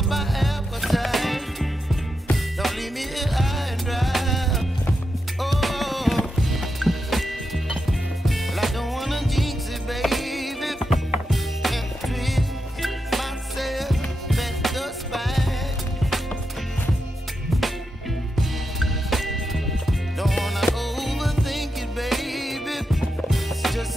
up my appetite.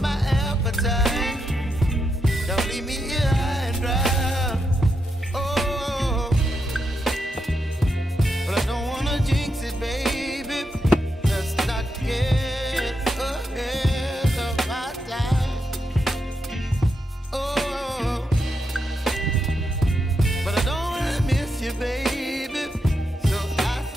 My appetite.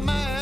My